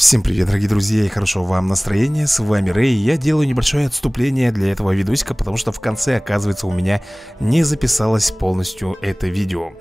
Всем привет, дорогие друзья, и хорошего вам настроения, с вами Рэй Я делаю небольшое отступление для этого видосика, потому что в конце, оказывается, у меня не записалось полностью это видео.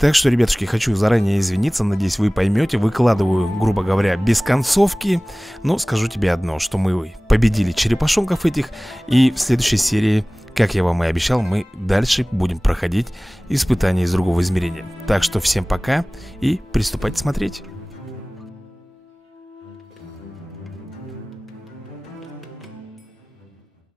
Так что, ребятушки, хочу заранее извиниться, надеюсь, вы поймете. Выкладываю, грубо говоря, без концовки. Но скажу тебе одно, что мы победили черепашонков этих. И в следующей серии как я вам и обещал, мы дальше будем проходить испытания из другого измерения. Так что всем пока и приступайте смотреть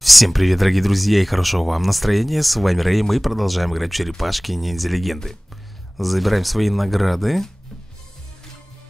Всем привет, дорогие друзья, и хорошего вам настроения С вами Рэй, мы продолжаем играть в черепашки ниндзя легенды Забираем свои награды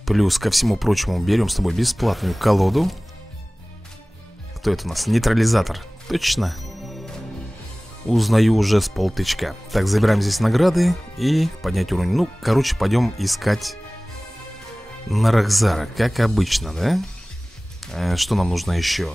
Плюс, ко всему прочему, берем с тобой бесплатную колоду Кто это у нас? Нейтрализатор Точно? Узнаю уже с полтычка Так, забираем здесь награды и поднять уровень Ну, короче, пойдем искать Нарахзара, как обычно, да? Э, что нам нужно еще?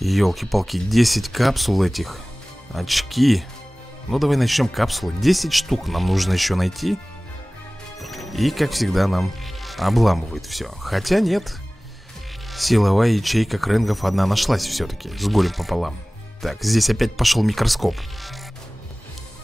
Елки-палки, 10 капсул этих. Очки. Ну давай начнем капсулы. 10 штук нам нужно еще найти. И как всегда нам обламывает все Хотя нет Силовая ячейка кренгов одна нашлась все-таки С горем пополам. Так, здесь опять пошел микроскоп.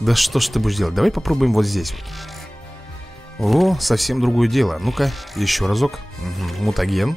Да что ж ты будешь делать? Давай попробуем вот здесь вот. О, совсем другое дело. Ну-ка, еще разок. Угу. Мутаген.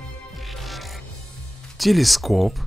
Телескоп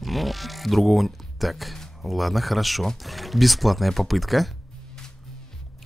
ну, другого... Так, ладно, хорошо. Бесплатная попытка.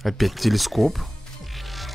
Опять телескоп.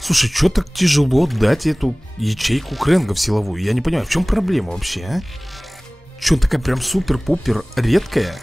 Слушай, что так тяжело дать эту ячейку кренгов силовую? Я не понимаю, в чем проблема вообще, а? Че, такая прям супер-пупер редкая?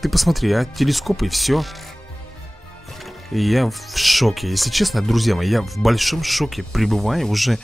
Ты посмотри, а, телескоп и все Я в шоке, если честно, друзья мои Я в большом шоке пребываю. Уже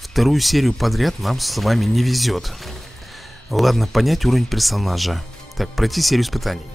вторую серию подряд нам с вами не везет Ладно, понять уровень персонажа. Так, пройти серию испытаний.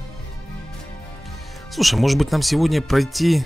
Слушай, может быть нам сегодня пройти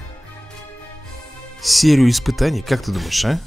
серию испытаний? Как ты думаешь, а?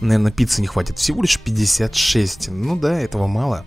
Наверное, пиццы не хватит. Всего лишь 56 Ну да, этого мало.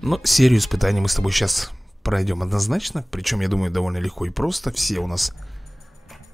Но серию испытаний мы с тобой сейчас пройдем однозначно. Причем, я думаю, довольно легко и просто. Все у нас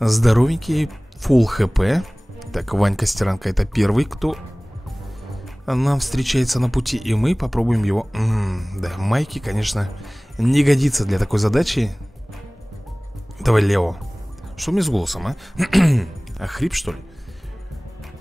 здоровенькие Full хп. Так, Ванька Стиранка это первый, кто нам встречается на пути И мы попробуем его М -м, Да, Майки, конечно, не годится для такой задачи Давай, Лео Что мне с голосом, а? а хрип, что ли?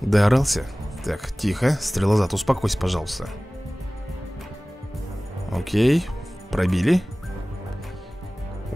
Доорался? Так, тихо Стрелозат, успокойся, пожалуйста Окей Пробили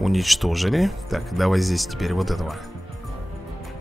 Уничтожили Так, давай здесь теперь вот этого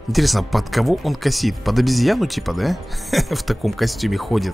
Интересно, под кого он косит? Под обезьяну типа, да? В таком костюме ходит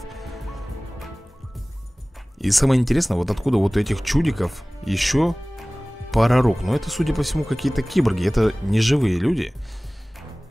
и самое интересное, вот откуда вот у этих чудиков еще пара рук. Но это, судя по всему, какие-то киборги Это не живые люди.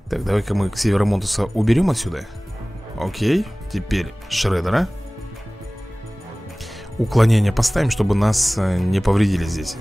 Так, давай-ка мы Северомонтуса уберем отсюда. Окей, теперь Шредера. Уклонение поставим, чтобы нас э, не повредили здесь.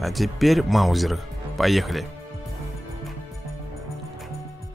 А теперь Маузеры Поехали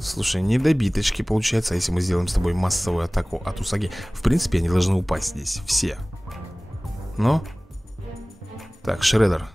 Слушай, недобиточки получается Если мы сделаем с тобой массовую атаку от Усаги В принципе, они должны упасть здесь Все. Но? Так, Шредер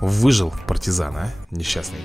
Выжил партизан, а? Несчастный.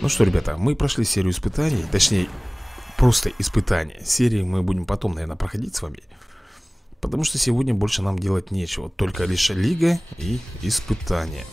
Ну что, ребята, мы прошли серию испытаний Точнее, просто испытания Серии. Мы будем потом, наверное, проходить с вами Потому что сегодня больше нам делать нечего Только лишь лига и испытания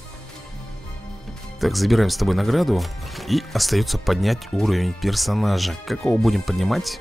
так, забираем с тобой награду И остается поднять уровень персонажа. Какого будем поднимать?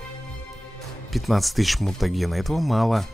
15 тысяч мутагена, этого мало.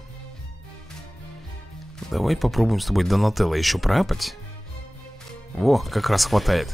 Давай попробуем с тобой Донателло еще проапать Во, как раз хватает.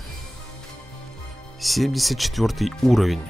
74 уровень.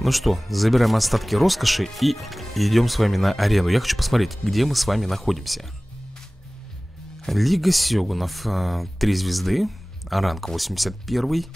Ну что, забираем остатки роскоши И идем с вами на арену. Я хочу посмотреть, где мы с вами находимся. Лига Сёгунов а, Три звезды Ранг 81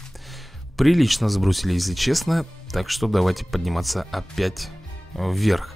Прилично сбросили, если честно Так что давайте подниматься опять вверх.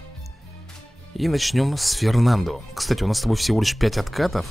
И начнем с Фернандо. Кстати, у нас с тобой всего лишь 5 откатов.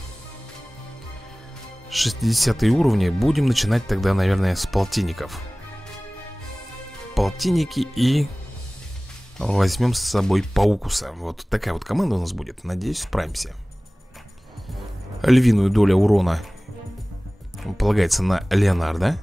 60 уровни. Будем начинать тогда, наверное, с полтинников. Полтинники и Возьмем с собой Паукуса. Вот такая вот команда у нас будет. Надеюсь, справимся. Львиную долю урона полагается на Леонардо.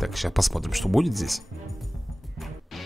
Так, сейчас посмотрим, что будет здесь.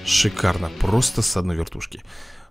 Шикарно, просто с одной вертушки.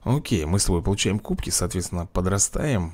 Окей, мы с тобой получаем кубки, соответственно, подрастаем.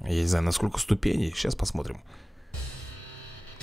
Я не знаю, на сколько ступеней, сейчас посмотрим.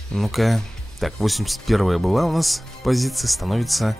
Ну-ка. Так, 81 была у нас позиция, становится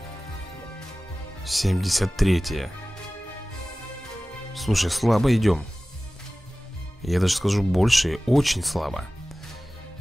73 -я. Слушай, слабо идем. Я даже скажу больше, очень слабо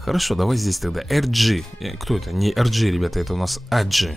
Хорошо, давай здесь тогда. RG э, Кто это? Не RG, ребята, это у нас AG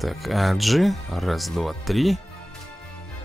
Так, AG Раз, два, три.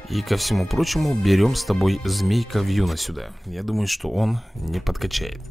И ко всему прочему берем с тобой змейка Вьюна сюда. Я думаю, что он не подкачает.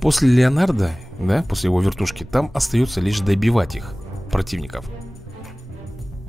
После Леонардо, да, после его вертушки Там остается лишь добивать их, противников.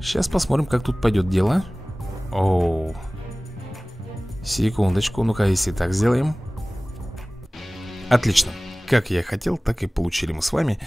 Сейчас посмотрим, как тут пойдет дело. Оу. Секундочку, ну-ка, если так сделаем Отлично. Как я хотел, так и получили мы с вами.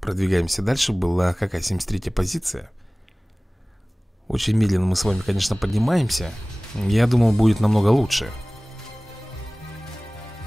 Продвигаемся дальше. Была какая 73-я позиция. Очень медленно мы с вами, конечно, поднимаемся. Я думал, будет намного лучше.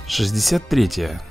63-я.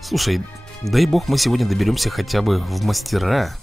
Слушай, дай бог мы сегодня доберемся хотя бы в мастера.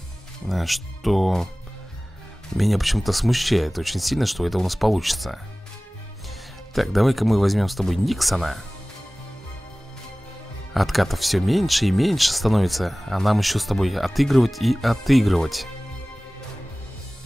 А, что меня почему-то смущает очень сильно, что это у нас получится. Так, давай-ка мы возьмем с тобой Никсона. Откатов все меньше и меньше становится А нам еще с тобой отыгрывать и отыгрывать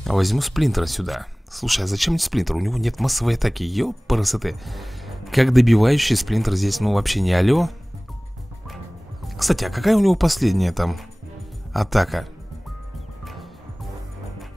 Возьму Сплинтера сюда Слушай, а зачем мне Сплинтер? У него нет массовой атаки Ёпарасоты Как добивающий Сплинтер здесь, ну вообще не алё Кстати, а какая у него последняя там атака?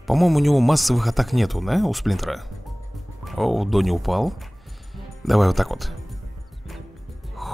По-моему, у него массовых атак нету, да, у Сплинтера? О, Дони упал Давай вот так вот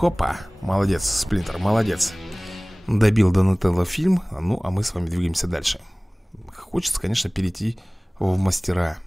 Хопа, молодец, Сплинтер, молодец. Добил Донателло фильм, ну а мы с вами двигаемся дальше. Хочется, конечно, перейти в мастера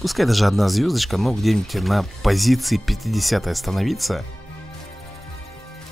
Пускай даже одна звездочка, но где-нибудь на позиции 50 остановиться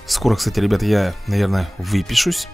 Скоро, кстати, ребята, я, наверное, выпишусь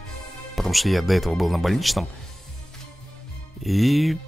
Потому что я до этого был на больничном. И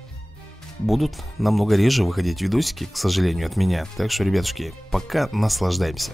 будут намного реже выходить видосики, к сожалению, от меня. Так что, ребятушки, пока наслаждаемся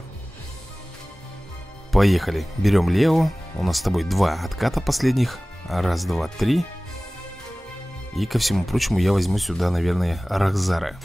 Поехали, берем Лео. У нас с тобой два отката последних. Раз, два, три. И ко всему прочему я возьму сюда, наверное, Рахзара.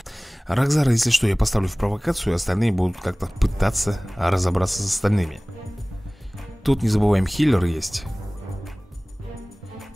Рахзара, если что, я поставлю в провокацию Остальные будут как-то пытаться разобраться с остальными. Тут не забываем, хиллер есть.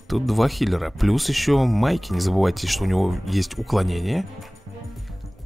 Тут два хиллера. Плюс еще Майки, не забывайте, что у него есть уклонение.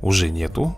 Уже нету.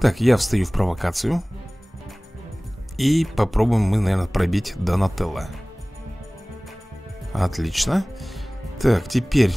Так, я встаю в провокацию и попробуем мы, наверное, пробить Донателло. Отлично. Так, теперь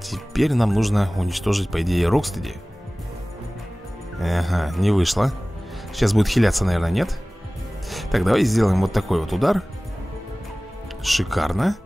Теперь нам нужно уничтожить, по идее, Рокстеди. Ага, не вышло. Сейчас будет хиляться, наверное, нет? Так, давай сделаем вот такой вот удар. Шикарно.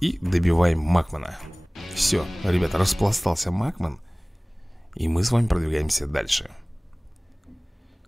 И добиваем Макмана. Все, ребята, распластался Макман. И мы с вами продвигаемся дальше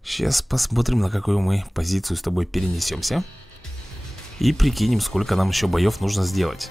Сейчас посмотрим, на какую мы позицию с тобой перенесемся. И прикинем, сколько нам еще боев нужно сделать.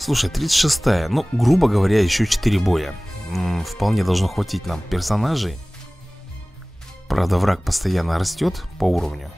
Слушай, 36-я, ну, грубо говоря, еще 4 боя. М -м, Вполне должно хватить нам персонажей. Правда, враг постоянно растет по уровню.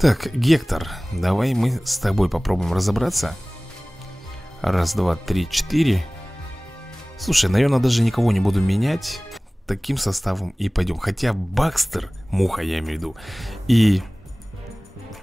Так, Гектор, давай мы с тобой попробуем разобраться. Раз, два, три, четыре. Слушай, наверное, даже никого не буду менять таким составом и пойдем. Хотя Бакстер, муха я имею в виду И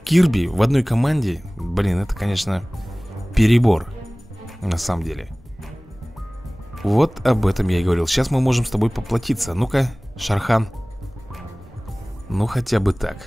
Кирби в одной команде Блин, это, конечно, перебор На самом деле. Вот об этом я и говорил. Сейчас мы можем с тобой поплатиться. Ну-ка, Шархан. Ну, хотя бы так.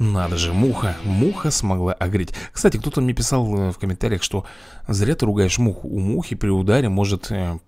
Надо же, муха, муха смогла огреть. Кстати, кто-то мне писал э, в комментариях, что Зря ты ругаешь муху. У мухи при ударе может э,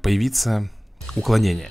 появиться уклонение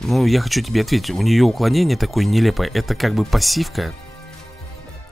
ну, я хочу тебе ответить. У нее уклонение такое нелепое. Это как бы пассивка.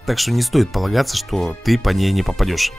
Так что не стоит полагаться, что ты по ней не попадешь.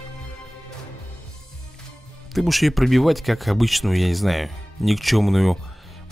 Ты будешь ее пробивать, как обычную, я не знаю Никчемную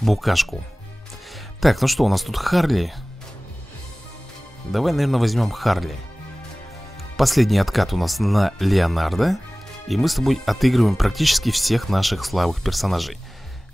букашку. Так, ну что, у нас тут Харли. Давай, наверное, возьмем Харли. Последний откат у нас на Леонардо. И мы с тобой отыгрываем практически всех наших слабых персонажей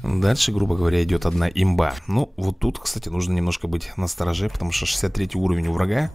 Дальше, грубо говоря, идет одна имба. Ну, вот тут, кстати, нужно немножко быть настороже Потому что 63 уровень у врага.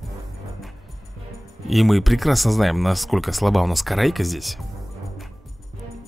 И мы прекрасно знаем, насколько слаба у нас карайка здесь.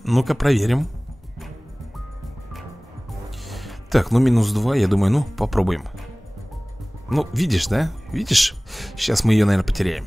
Ну-ка, проверим. Так, ну минус 2, я думаю, ну, попробуем. Ну, видишь, да? Видишь? Сейчас мы ее, наверное, потеряем.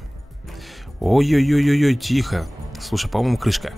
Ой-ой-ой-ой, тихо. Слушай, по-моему, крышка.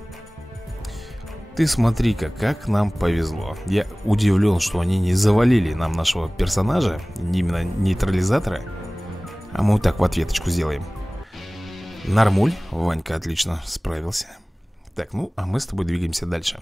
Ты смотри-ка, как нам повезло. Я удивлен, что они не завалили нам нашего персонажа Именно нейтрализатора. А мы вот так в ответочку сделаем. Нормуль, Ванька отлично справился. Так, ну, а мы с тобой двигаемся дальше.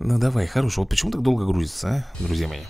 Ну давай, хорошо, вот почему так долго грузится, а, друзья мои?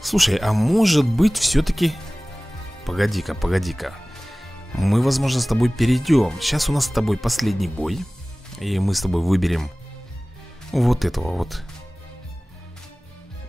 Слушай, а может быть все-таки Погоди-ка, погоди-ка. Мы, возможно, с тобой перейдем Сейчас у нас с тобой последний бой И мы с тобой выберем Вот этого вот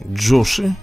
Джоши.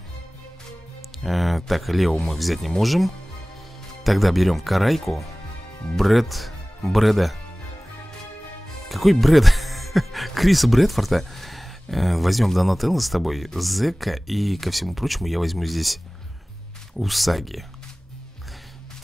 Э, Так, Лео мы взять не можем. Тогда берем Карайку. Брэд Брэда Какой Брэд? Криса Брэдфорда. Э, Возьмем Донателло с тобой Зека и ко всему прочему я возьму здесь Усаги.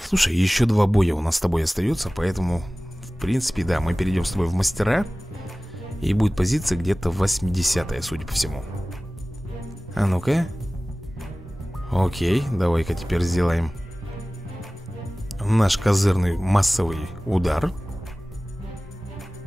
Слушай, еще два боя у нас с тобой остается Поэтому, принципе, да, мы перейдем с тобой в мастера И будет позиция где-то 80-я, судя по всему. А ну-ка. Окей, давай-ка теперь сделаем Наш козырный массовый удар.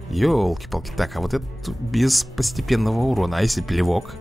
Ёлки-палки Так, а вот это без постепенного урона. А если плевок?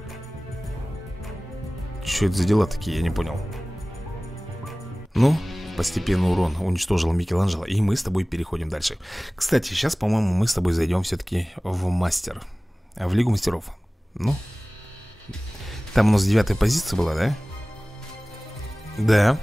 Что это за дела такие, я не понял. Ну, постепенный урон уничтожил Микеланджело И мы с тобой переходим дальше. Кстати, сейчас, по-моему, мы с тобой зайдем все-таки в мастер В Лигу мастеров. Ну Там у нас девятая позиция была, да? Да.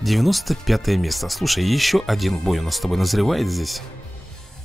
95 место. Слушай, еще один бой у нас с тобой назревает здесь.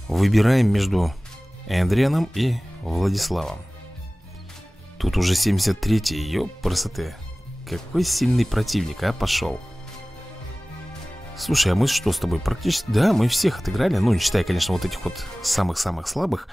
Выбираем между Эндрианом и Владиславом. Тут уже 73-й, ёп, красоты. Какой сильный противник, а, пошел Слушай, а мы что с тобой? Практически... Да, мы всех отыграли. Ну, не считая, конечно, вот этих вот самых-самых слабых.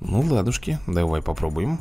Ну, ладушки, давай попробуем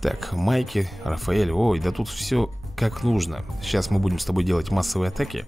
Так, Майки, Рафаэль Ой, да тут все как нужно. Сейчас мы будем с тобой делать массовые атаки.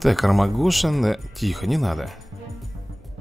Так, Армагошин да, Тихо, не надо.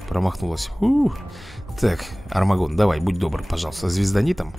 Промахнулась. Ух. Так, Армагон, давай, будь добр, пожалуйста Звезданитом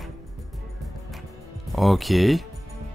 Окей.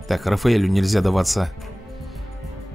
Так, Рафаэлю нельзя даваться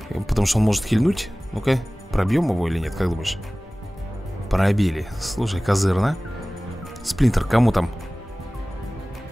Потому что он может хильнуть Ну-ка, пробьем его или нет, как думаешь? Пробили Слушай, козырно Сплинтер, кому там?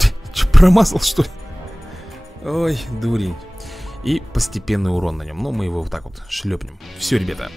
Че, промазал, что ли? Ой, дурень И постепенный урон на нем Но мы его вот так вот шлепнем Все, ребята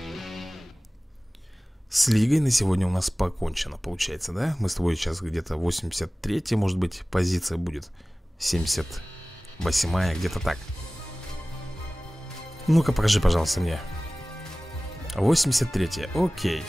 С лигой на сегодня у нас покончено Получается, да? Мы с тобой сейчас где-то 83 может быть, позиция будет 78 где-то так ну-ка, покажи, пожалуйста, мне. 83 окей.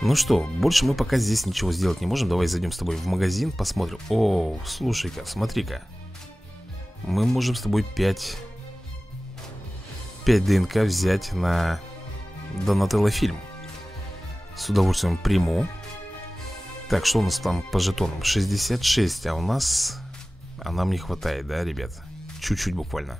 Ну что, больше мы пока здесь ничего сделать не можем. Давай зайдем с тобой в магазин, посмотрим. О, слушай-ка, смотри-ка. Мы можем с тобой 5 5 ДНК взять на Донателло фильм. С удовольствием приму. Так, что у нас там по жетонам? 66, а у нас... А нам не хватает, да, ребят? Чуть-чуть буквально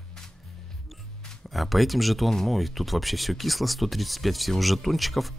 а по этим жетонам, ну и тут вообще все кисло 135 всего жетончиков.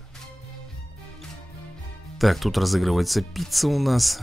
Так, тут разыгрывается пицца у нас.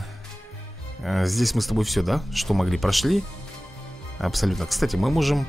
А, Здесь мы с тобой все, да? Что могли, прошли? Абсолютно. Кстати, мы можем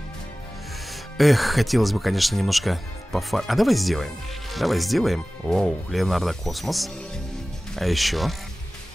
Эх, хотелось бы, конечно, немножко пофар... А давай сделаем. Давай сделаем. Оу, Леонардо Космос. А еще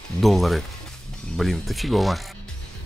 Доллары. Блин, это фигово.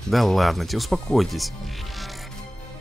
Да ладно, тебе успокойтесь.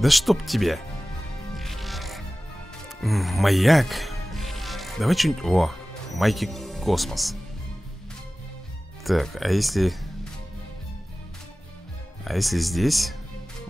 Да чтоб тебе Маяк. Давай что-нибудь... О, Майки Космос. Так, а если... А если здесь?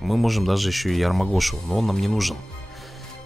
Мы можем даже еще и Армагошу Но он нам не нужен.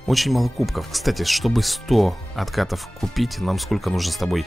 Очень мало кубков. Кстати, чтобы 100 откатов купить Нам сколько нужно с тобой?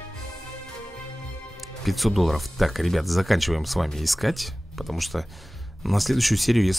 500 долларов. Так, ребят, заканчиваем с вами искать Потому что на следующую серию я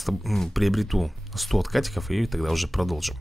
приобрету 100 откатиков И тогда уже продолжим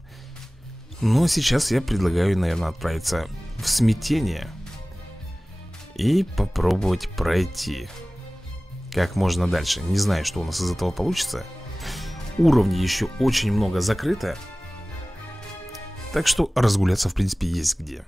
но сейчас я предлагаю, наверное, отправиться в смятение И попробовать пройти Как можно дальше. Не знаю, что у нас из этого получится. Уровней еще очень много закрыто Так что разгуляться, в принципе, есть где.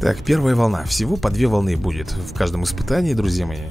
Так, первая волна. Всего по две волны будет в каждом испытании, друзья мои.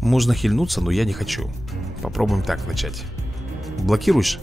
Можно хильнуться, но я не хочу. Попробуем так начать. Блокируешь?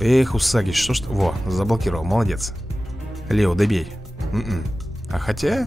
Эх, Усаги, что ж... Во, заблокировал, молодец Лео, добей М м-м. -м. А хотя...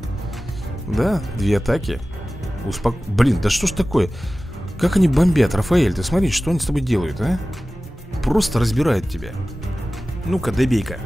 Да, две атаки Успок... Блин, да что ж такое? Как они бомбят, Рафаэль, ты смотри, что они с тобой делают, а? Просто разбирают тебя Ну-ка, добей-ка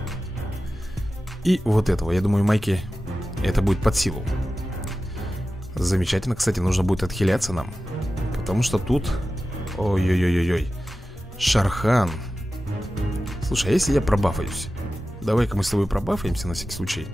И вот этого, я думаю, Майки Это будет под силу Замечательно, кстати, нужно будет отхиляться нам Потому что тут Ой-ой-ой-ой Шархан Слушай, а если я пробафаюсь? Давай-ка мы с тобой пробафаемся на всякий случай.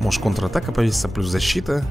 Может контратака повесится, плюс защита.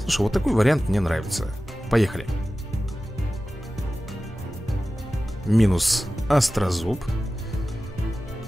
Слушай, вот такой вариант мне нравится. Поехали. Минус острозуб.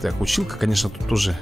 Так, училка, конечно, тут тоже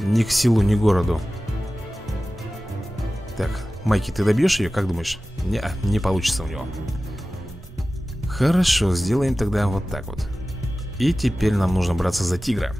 Ни к силу, ни к городу. Так, Майки, ты добьешь ее, как думаешь? Не, не получится у него. Хорошо, сделаем тогда вот так вот И теперь нам нужно браться за тигра.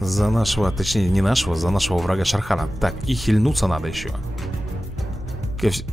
За нашего, точнее не нашего, за нашего врага Шархана. Так, и хильнуться надо еще.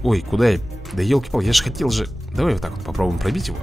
Ой, куда я? Да елки-пал, я же хотел же Давай вот так вот попробуем пробить его.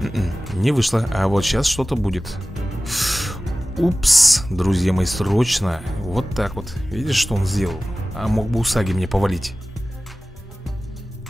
Н м-м, -н, Не вышло, а вот сейчас что-то будет. Упс, друзья мои, срочно. Вот так вот, видишь, что он сделал? А мог бы Усаги мне повалить.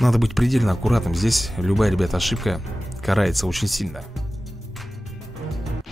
Надо быть предельно аккуратным. Здесь любая, ребята, ошибка карается очень сильно.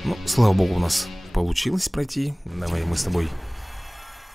Ну, слава богу, у нас получилось пройти. Давай мы с тобой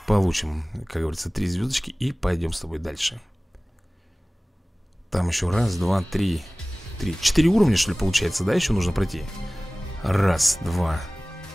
получим, как говорится, три звездочки И пойдем с тобой дальше. Там еще раз, два, три Три, четыре уровня, что ли, получается, да, еще нужно пройти? Раз, два,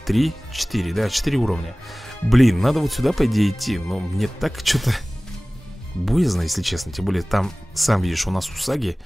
три, четыре, да, четыре уровня. Блин, надо вот сюда, по идее, идти Но мне так что-то боязно, если честно. Тем более там, сам видишь, у нас Усаги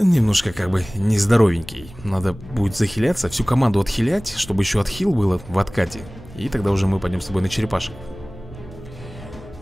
Немножко как бы нездоровенький. Надо будет захиляться, всю команду отхилять Чтобы еще отхил было в откате. И тогда уже мы пойдем с тобой на черепашек.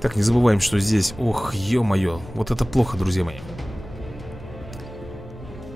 Так, не забываем, что здесь... Ох, ё-моё, вот это плохо, друзья мои.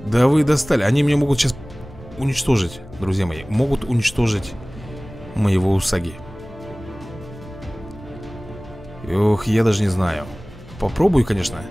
Да вы достали, они меня могут сейчас уничтожить, друзья мои. Могут уничтожить моего Усаги. Ох, я даже не знаю. Попробую, конечно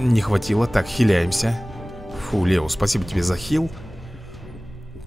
Не хватило, так, хиляемся. Фу, Лео, спасибо тебе за хил.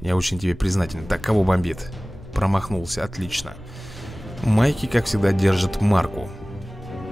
Я очень тебе признателен. Так, кого бомбит? Промахнулся, отлично. Майки, как всегда, держит марку.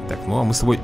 Так, ну а мы с тобой...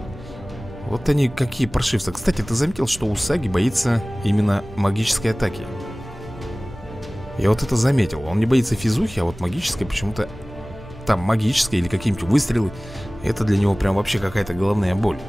Вот они какие паршивцы. Кстати, ты заметил, что Усаги боится именно магической атаки? Я вот это заметил. Он не боится физухи, а вот магической почему-то Там магической или какие-нибудь выстрелы. Это для него прям вообще какая-то головная боль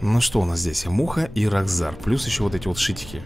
Ну что у нас здесь? Муха и Рахзар Плюс еще вот эти вот шитики.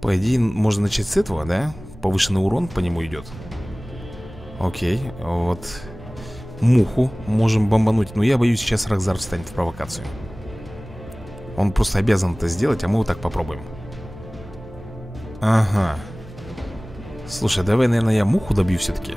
По идее, можно начать с этого, да? Повышенный урон по нему идет. Окей, вот Муху можем бомбануть. Но я боюсь, сейчас Рахзар встанет в провокацию. Он просто обязан это сделать А мы вот так попробуем. Ага. Слушай, давай, наверное, я муху добью все-таки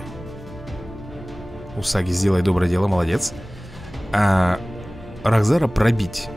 Усаги, сделай доброе дело, молодец. А Рахзара пробить.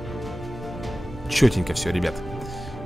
Четенько все, ребят.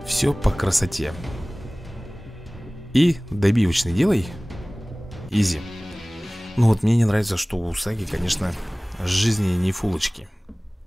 Все по красоте. И добивочный делай. Изи. Ну вот мне не нравится, что у Саги, конечно, жизни не фулочки.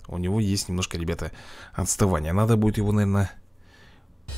У него есть немножко, ребята, отставание Надо будет его, наверное,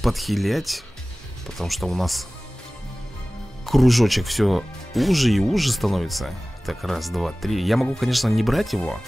подхилять Потому что у нас кружочек все уже и уже становится. Так, раз, два, три. Я могу, конечно, не брать его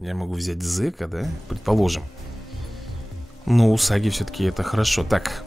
Я могу взять Зека, да, предположим. Но у Саги все-таки это хорошо. Так,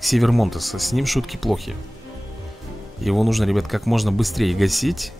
Север Монтеса, с ним шутки плохи. Его нужно, ребят, как можно быстрее гасить.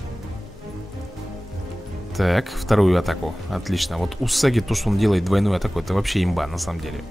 Так, вторую атаку. Отлично, вот у Саги то, что он делает двойную атаку Это вообще имба, на самом деле.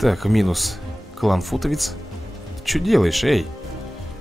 Так, минус Клан Футовец. Что делаешь, эй?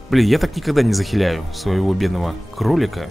Блин, я так никогда не захиляю своего бедного кролика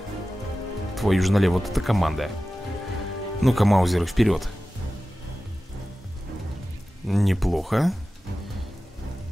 Твою же налево, вот это команда. Ну-ка, Маузеры, вперед. Неплохо.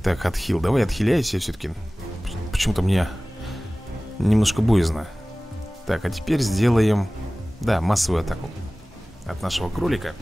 Так, отхил, давай отхиляйся все-таки почему-то мне немножко боязно. Так, а теперь сделаем, да, массовую атаку От нашего кролика.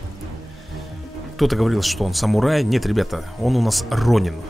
Кто-то говорил, что он самурай. Нет, ребята, он у нас Ронин.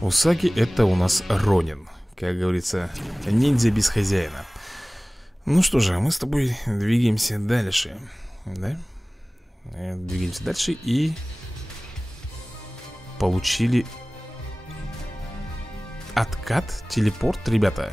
Усаги это у нас Ронин Как говорится, ниндзя без хозяина. Ну что же, мы с тобой двигаемся дальше Да? Э, двигаемся дальше и Получили Откат, телепорт, ребята.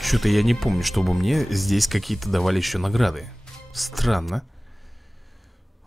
Что-то я не помню, чтобы мне здесь какие-то давали еще награды. Странно.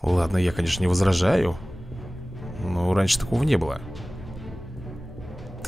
Ладно, я, конечно, не возражаю Но раньше такого не было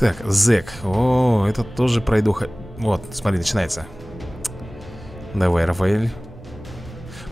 Так, зэк. О, это тоже пройдуха Вот, смотри, начинается. Давай, Рафаэль.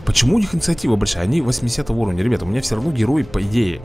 Почему у них инициатива большая? Они 80 уровня. Ребята, у меня все равно герои, по идее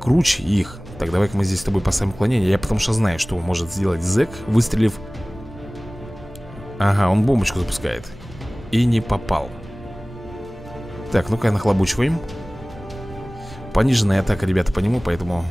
Круче их. Так, давай-ка мы здесь с тобой поставим уклонение. Я потому что знаю, что может сделать зэк Выстрелив. Ага, он бомбочку запускает. И не попал. Так, ну-ка нахлобучиваем. Пониженная атака, ребята, по нему Поэтому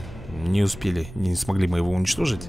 не успели, не смогли мы его уничтожить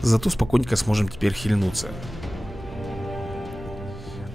Зато спокойненько сможем теперь хильнуться.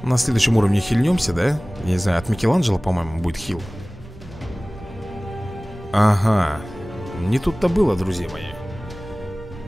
На следующем уровне хильнемся, да? Я не знаю, от Микеланджело, по-моему, будет хил. Ага. Не тут-то было, друзья мои.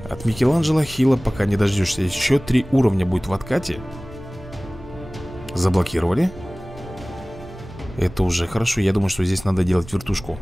От Микеланджело хила пока не дождешься. Еще три уровня будет в откате. Заблокировали. Это уже хорошо, я думаю, что здесь надо делать вертушку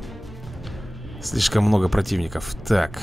Слишком много противников. Так,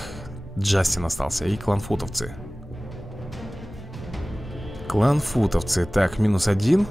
Джастин остался. И кланфутовцы. Кланфутовцы. Так, минус один.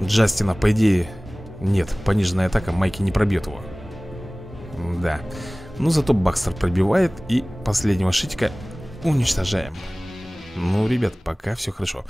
Джастина, по идее Нет, пониженная атака Майки не пробьет его. Да Но зато Бакстер пробивает. И последнего шитика уничтожаем ну, ребят, пока все хорошо.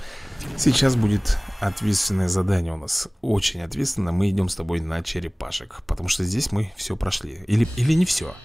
Сейчас будет ответственное задание у нас. Очень ответственно. Мы идем с тобой на черепашек Потому что здесь мы все прошли. Или, или не все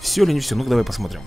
Все или не все? Ну-ка давай посмотрим.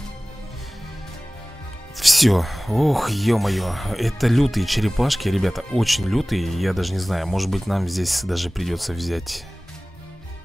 Все, ох, ё-моё. Это лютые черепашки, ребята. Очень лютые, я даже не знаю Может быть нам здесь даже придется взять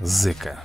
Зека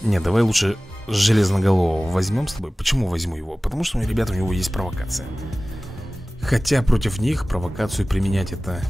Не, давай лучше Железноголового возьмем с тобой? Почему возьму его? Потому что, ребята, у него есть провокация. Хотя против них провокацию применять это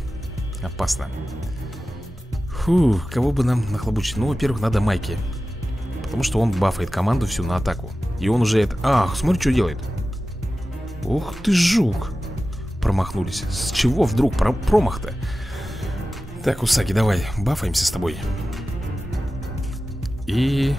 опасно. Фу, кого бы нам нахлобучить? Ну, во-первых, надо Майки. Потому что он бафает команду всю на атаку. И он уже это... Ах, смотри, что делает Ух ты, жук! Промахнулись. С чего вдруг про промах-то? Так, Усаки, давай, бафаемся с тобой. И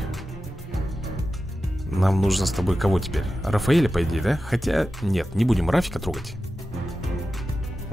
нам нужно с тобой кого теперь? Рафаэля, по идее, да? Хотя, нет, не будем Рафика трогать.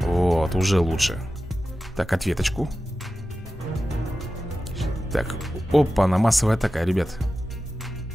Вот, уже лучше. Так, ответочку. Так, опа, на массовая атака, ребят.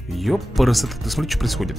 Ёпарасы, ты смотри, что происходит.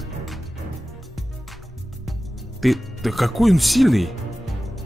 Ты, ты какой он сильный!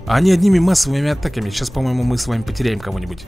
А не одними массовыми атаками. Сейчас, по-моему, мы с вами потеряем кого-нибудь.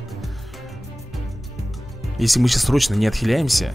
Если мы сейчас срочно не отхиляемся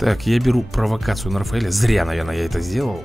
так, я беру провокацию на Рафаэля. Зря, наверное, я это сделал.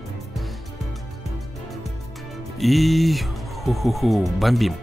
И... Ху-ху-ху, бомбим.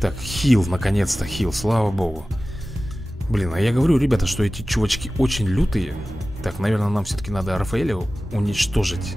Так, хил, наконец-то хил, слава богу. Блин, а я говорю, ребята, что эти чувачки очень лютые. Так, наверное, нам все-таки надо Рафаэля уничтожить.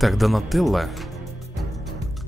Так, Донателло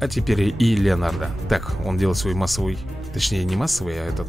А теперь и Леонардо. Так, он делает свой массовый Точнее, не массовый, а этот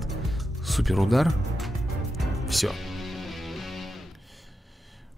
Суперудар все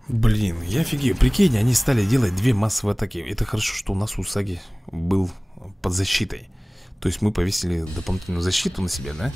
Блин, я офигею. Прикинь, они стали делать две массовые атаки. Это хорошо, что у нас Усаги был под защитой. То есть мы повесили дополнительную защиту на себя, да?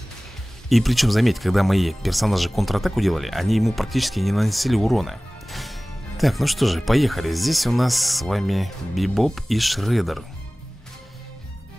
И причем, заметь, когда мои персонажи контратаку делали Они ему практически не наносили урона. Так, ну что же, поехали. Здесь у нас с вами Бибоп и Шредер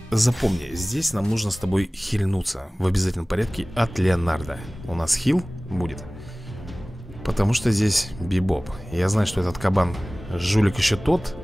Запомни, здесь нам нужно с тобой хильнуться В обязательном порядке от Леонардо. У нас хил будет Потому что здесь бибоп. Я знаю, что этот кабан жулик еще тот.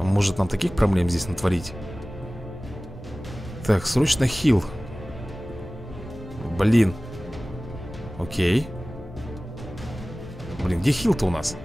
Может нам таких проблем здесь натворить. Так, срочно хил. Блин. Окей. Блин, где хил-то у нас?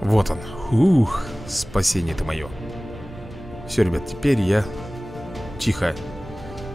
Вот он. Ух, спасение это мое. Все, ребят, теперь я Тихо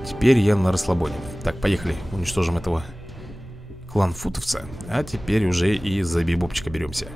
Теперь я на расслабоне. Так, поехали, уничтожим этого клан футовца А теперь уже и за бибопчика беремся.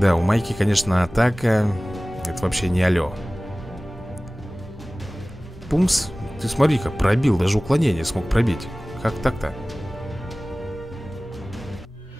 Да, у Майки, конечно, атака. Это вообще не алло. Пумс, ты смотри как пробил Даже уклонение смог пробить. Как так-то?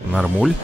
Нормуль.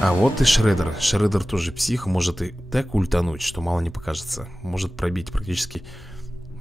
А вот и Шредер. Шредер тоже псих Может и так ультануть, что мало не покажется. Может пробить практически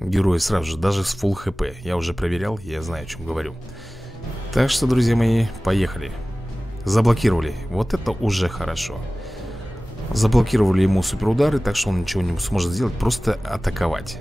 героя сразу же Даже с full хп Я уже проверял, я знаю, о чем говорю. Так что, друзья мои, поехали. Заблокировали. Вот это уже хорошо. Заблокировали ему суперудары Так что он ничего не сможет сделать Просто атаковать.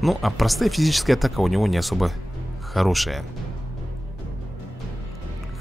Ну, а простая физическая атака у него не особо хорошая.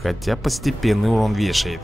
Хотя постепенный урон вешает.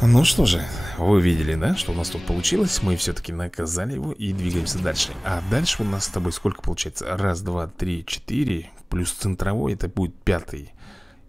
Ну что же, вы видели, да, что у нас тут получилось? Мы все-таки наказали его и двигаемся дальше. А дальше у нас с тобой сколько получается? Раз, два, три, четыре. Плюс центровой, это будет пятый.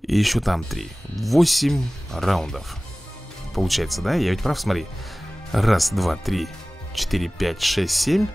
И еще там три. Восемь раундов Получается, да? Я ведь прав, смотри. Раз, два, три, четыре, пять, шесть, семь.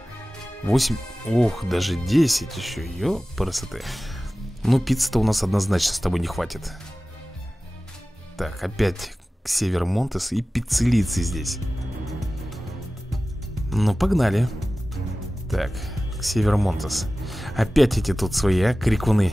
Восемь. Ох, даже десять еще Ё, красоты Ну, пиццы-то у нас однозначно с тобой не хватит. Так, опять Север Монтес и пиццелицы здесь Ну, погнали Так, Север Монтес Опять эти тут свои, а, крикуны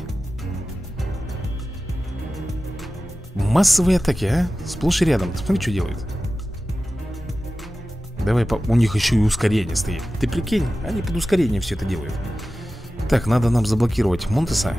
Массовые атаки, а? Сплошь и рядом. Смотри, что делают. Давай, по... у них еще и ускорение стоит. Ты прикинь, они под ускорением все это делают. Так, надо нам заблокировать Монтеса.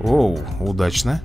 Оу, удачно.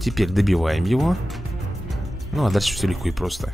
Теперь добиваем его. Ну, а дальше все легко и просто.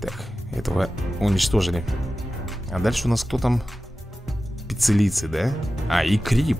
Так, этого уничтожили. А дальше у нас кто там? Пиццелицы, да? А, и Крип.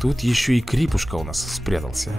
Тут еще и крипушка у нас спрятался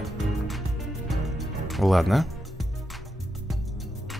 Ладно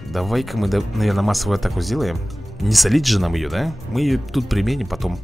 Давай-ка мы, наверное, массовую атаку сделаем Не солить же нам ее, да? Мы ее тут применим, потом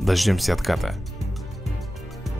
дождемся отката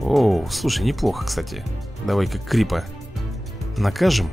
О, слушай, неплохо, кстати Давай-ка крипа накажем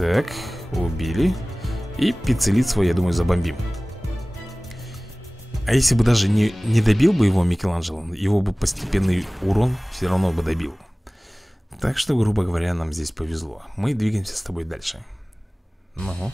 Так, убили. И пиццелит свой, я думаю, забомбим. А если бы даже не, не добил бы его Микеланджело Его бы постепенный урон все равно бы добил. Так что, грубо говоря, нам здесь повезло. Мы двигаемся с тобой дальше. Ну.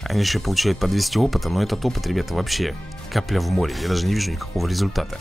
Они еще получают по 200 опыта Но этот опыт, ребята, вообще капля в море. Я даже не вижу никакого результата.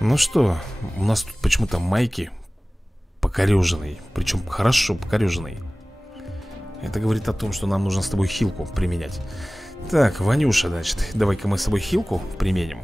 Ну что, у нас тут почему-то майки Покореженный Причем хорошо покореженный Это говорит о том, что нам нужно с тобой хилку применять. Так, Ванюша, значит Давай-ка мы с собой хилку применим.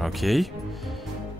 Окей.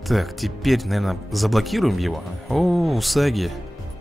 Так, теперь, наверное, заблокируем его. О, Усаги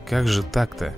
Как же так-то?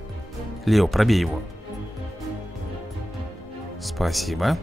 Лео, пробей его. Спасибо.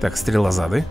Так, стрелозады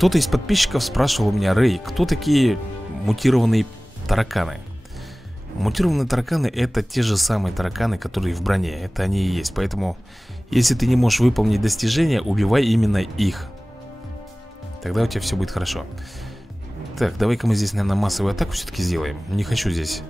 Кто-то из подписчиков спрашивал у меня Рэй, кто такие мутированные тараканы? Мутированные тараканы это те же самые тараканы, которые в броне. Это они и есть. Поэтому, если ты не можешь выполнить достижение Убивай именно их. Тогда у тебя все будет хорошо. Так, давай-ка мы здесь, наверное, массовую атаку все-таки сделаем. Не хочу здесь.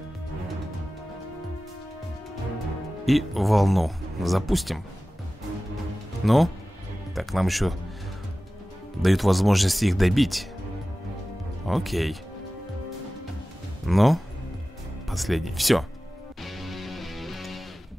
И волну запустим. Ну Так, нам еще Дают возможность их добить. Окей. Ну последний. Все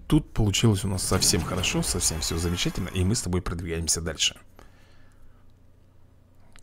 Тут получилось у нас совсем хорошо Совсем все замечательно И мы с тобой продвигаемся дальше.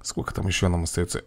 Сколько там еще нам остается?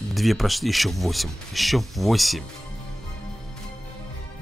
Две прошли, еще восемь. Еще восемь.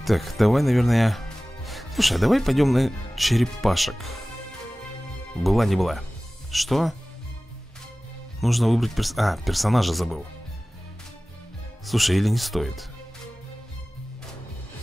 Так, давай, наверное Слушай, а давай пойдем на черепашек. Была, не была. Что? Нужно выбрать перс... А, персонажа забыл. Слушай, или не стоит?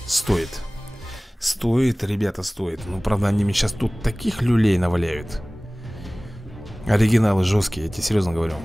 Стоит. Стоит, ребята, стоит. Ну, правда, они мне сейчас тут таких люлей наваляют. Оригиналы жесткие, я тебе серьезно говорю.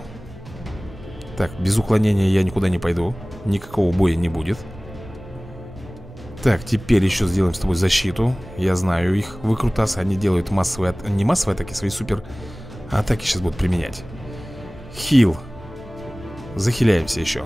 Так, без уклонения я никуда не пойду. Никакого боя не будет. Так, теперь еще сделаем с тобой защиту. Я знаю их выкрутасы. Они делают массовые, не массовые атаки, свои супер атаки сейчас будут применять Хил Захиляемся еще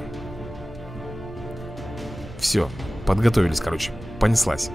Все, Подготовились, короче, понеслась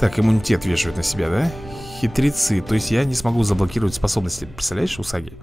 Так, иммунитет вешают на себя, да? Хитрецы, то есть я не смогу заблокировать способности Представляешь, Усаги?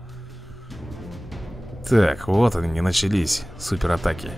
Так, вот они, начались Суператаки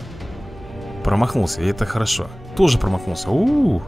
Промахнулся, и это хорошо Тоже промахнулся, у, -у, -у.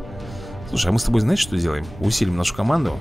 Слушай, а мы с тобой знаешь, что делаем? Усилим нашу команду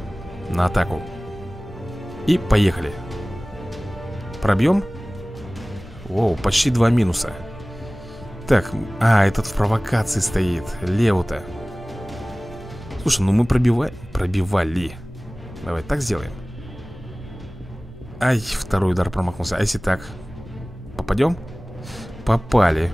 на атаку И поехали Пробьем? Воу, почти два минуса. Так, а, этот в провокации стоит Лео-то. Слушай, ну мы пробиваем Пробивали. Давай так сделаем. Ай, второй удар промахнулся. А если так? Попадем? Попали.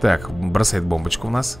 Так, бросает бомбочку у нас